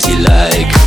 crazy like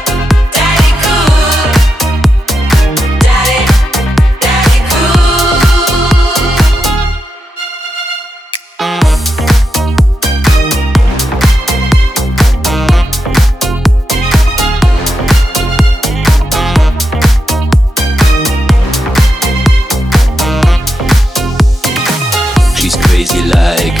crazy like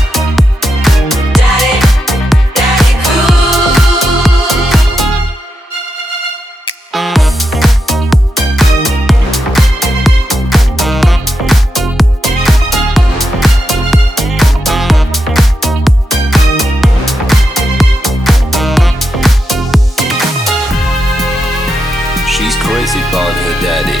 She's crazy about her daddy.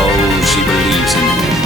Oh, she believes in him.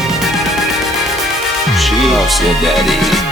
She loves her daddy.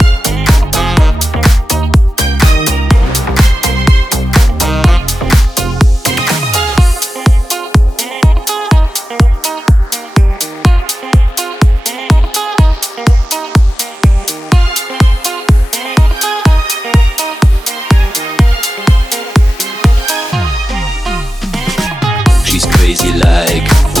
you like